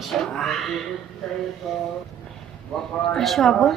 আসো আসো আবল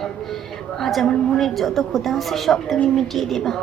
আজ আমার মনের যত ক্ষুধা আছে সব তুমি মিটিয়ে দেবা।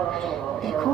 দেখো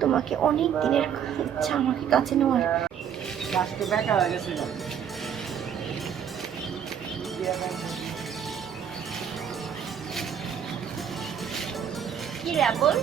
তোমাকে অনেক দিনের ইচ্ছা আমাকে কাছে নেওয়ার। কি রে আবল?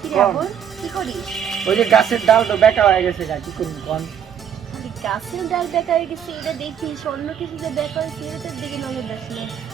কি রে আবল? কি করিস? ওই যে গাছের ডাল তো বেঁকা হয়ে গেছে কি করব কন গাছের ডাল বেকা হয়ে গেছে এটা দেখিস অন্য কিছু যে বেকা হয়েছে এটার দিকে নজর দিস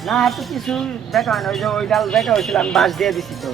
না। এত কিছু বেঁকা না ওই যে ওই ডাল বেঁকা হয়েছিল আমি বাঁশ দিয়ে দিছি তো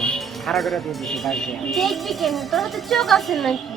খাড়া করে দিয়ে দিছি বাঁশ দিয়ে। দেখবি কেন তোর হাতে চোখ আছে নাকি?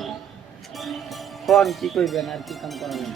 কন কি করবেন আর কি কাম করাবেন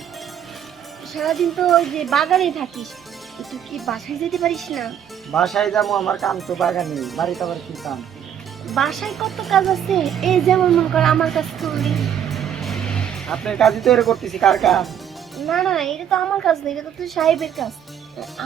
সারাদিন তো ওই যে বাগানে থাকিস একটু কি বাসায় যেতে পারিস না? বাসায় যাব আমার কাম তো বাগানে বাড়িতে আবার কি কাম? বাসায় কত কাজ আছে? এই যেমন মনে কর আমার কাছে করলি আপনার কাজই তো এরকম করতেছি কার কাজ? না না এটা তো আমার কাজ না এটা তো তুই সাহেবের কাজ।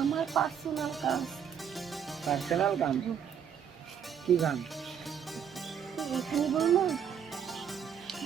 আমার পার্সোনাল কাজ। পার্সোনাল কাম? কি তুই এখানে বলব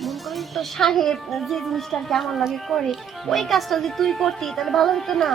মন করি তো সাহেব যে জিনিসটা কেমন লাগে করে ওই কাজটা যদি তুই করতি তাহলে ভালো হতো না।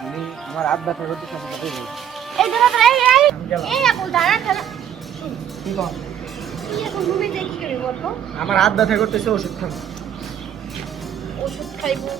আমি আমার হাত ব্যথা করতে সমস্যা দেবো এই দাঁড়া এই এই এই আপু দাঁড়া দাঁড়া। কি করে আমার হাত ব্যথা করতেছে ওষুধ খাব। ওষুধ খাইবো।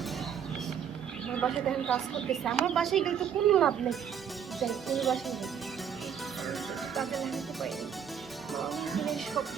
আমার বাসায় এখন কাজ করতেছে। আমার বাসায় গেলে তো কোনো লাভ নেই। যাই ওই বাসায় যাই কাজে লাগাতে স্বপ্ন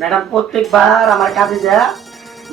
ম্যাডাম প্রত্যেকবার আমার কাজে যা।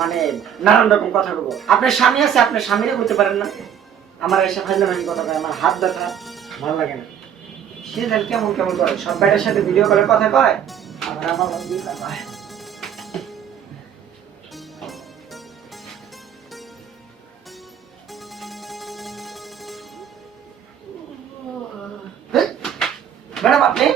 মানে নানান রকম কথা বলব। আপনার স্বামী আছে, আপনার স্বামীরে বলতে পারেন না। আমার এসে নাকি কথা কয়, আমার হাত ব্যথা, ভালো লাগে না। সে কেমন কেমন করে, সব ব্যাটার সাথে ভিডিও কলে কথা কয় আমার আমার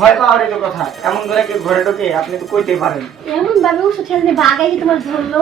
ভয় পাওয়ারই তো কথা। এমন করে কেউ ঘরে ঢোকে আপনি তো কইতে পারেন। এমন ভাবে ওষুধ খেলে বাগাই তোমার ধরলো।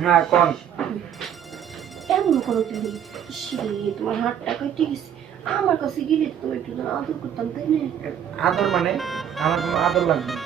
হ্যাঁ কোন এমন করো তুমি। তোমার হাতটা কেটে গেছে আমার কাছে গেলে তো একটু যেন আদর করতাম তাই না? আদর মানে? আমার কোনো আদর লাগবে না।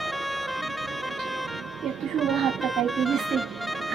এত সুন্দর হাতটা কাইতে গেছে।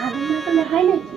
আদর না করলে হয় নাকি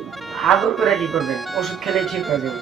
আদর করে কি করবে ওষুধ খেলে ঠিক হয়ে যাবে।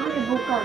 আরে বোকা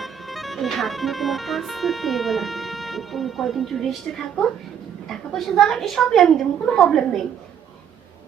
এই হাত নিয়ে তোমার কাজ করতে না। তুমি কয়দিন একটু রেস্টে থাকো টাকা পয়সা যা লাগে সবই আমি দেবো কোনো প্রবলেম নেই।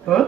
হ্যাঁ?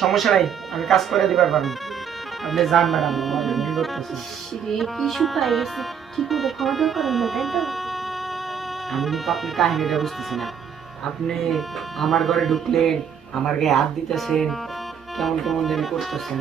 সমস্যা নাই আমি কাজ করে দিবার পারব। আপনি যান ম্যাডাম আমার ভুল করতেছে। ইসরে, কি শুকায় গেছে ঠিক মতো খাওয়া দাওয়া করেন না তাই তো? আমি কিন্তু আপনি কাহিনীটা বুঝতেছি না। আপনি আমার ঘরে ঢুকলেন আমার গায়ে হাত দিতেছেন কেমন কেমন জানি করতেছেন।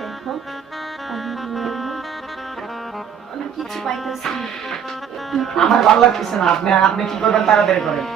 দেখো কিছু পাইতেছি আমার ভালো লাগতেছে না। আপনি আপনি কি করবেন? তাড়াতাড়ি করেন।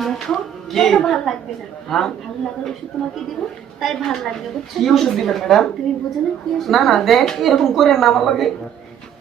দেখো কি? ভালো লাগবে না। হ্যাঁ? ভালো লাগার ওষুধ তোমাকে দিব তাই ভালো লাগবে বুঝছ? কি ওষুধ দিবেন ম্যাডাম? তুমি বোঝো না কি ওষুধ না না দেখ এরকম করেন না আমার লাগে।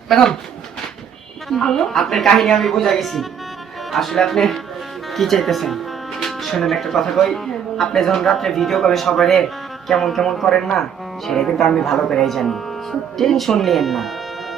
ম্যাডাম আপনার কাহিনী আমি বুঝা গেছি। আসলে আপনি কি চাইতেছেন? শুনেন একটা কথা কই। হ্যাঁ, আপনি যখন রাত্রে ভিডিও কলে সবারে কেমন কেমন করেন না সেটা কিন্তু আমি ভালো করেই জানি? টেনশন নিয়েন না।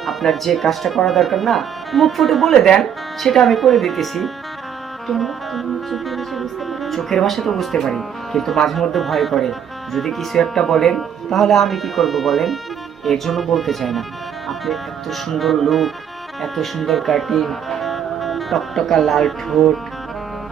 আপনার যে কাজটা করা দরকার না মুখ ফুটে বলে দেন সেটা আমি করে দিতেছি। চোখের ভাষা তো বুঝতে পারি কিন্তু মাঝে মধ্যে ভয় করে। যদি কিছু একটা বলেন তাহলে আমি কি করব বলেন? এর জন্য বলতে চাই না। আপনি এত সুন্দর লুক এত সুন্দর কাটিং টকটকা লাল ঠোঁট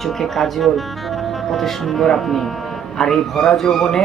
চোখে কাজল কত সুন্দর আপনি। আর এই ভরা যৌবনে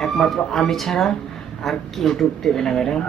একমাত্র আমি ছাড়া আর কেউ ডুব দেবে না ম্যাডাম।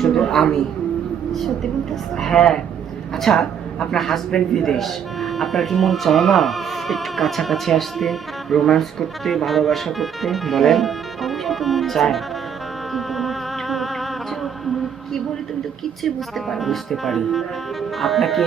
শুধু আমি। সত্যি বলতেছো? হ্যাঁ। আচ্ছা আপনার হাজবেন্ড বিদেশ। আপনার কি মন চায় না একটু কাছাকাছি আসতে রোম্যান্স করতে ভালোবাসা করতে? বলেন। অবশ্যই তো মনে চায়। মুখ কি বলি তুমি তো কিচ্ছুই বুঝতে পারো বুঝতে পারি। আপনাকে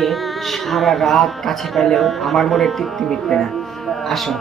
সারা রাত কাছে পেলেও আমার মনে তৃপ্তি মিটবে না। আসুন।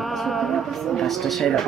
গাছটা সেরা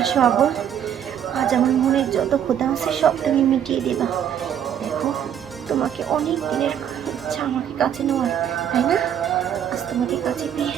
আসো আবু আজ আমার মনের যত ক্ষুধা আছে সব তুমি মিটিয়ে দেবা। দেখো তোমাকে অনেক দিনের ইচ্ছা আমাকে কাছে নেওয়ার তাই না? আজ তোমাকে কাছে পেয়ে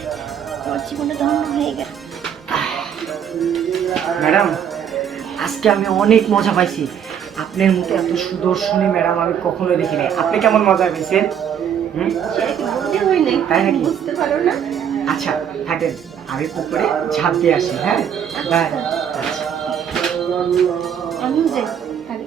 আমার জীবনে ধন্য হয়ে গেল। ম্যাডাম আজকে আমি অনেক মজা পাইছি। আপনার মতো এত সুদর্শনী ম্যাডাম আমি কখনোই দেখিনি। আপনি কেমন মজা পেয়েছেন হুম? সেটা কি বলতে হয় নাই? তাই নাকি? বুঝতে পারো না? আচ্ছা থাকেন আমি পুকুরে ঝাঁপ দিয়ে আসি হ্যাঁ? বাই আচ্ছা। আমিও যাই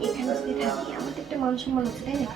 এখানে যদি থাকি, আমাদের একটা মান সম্মান আছে, তাই না?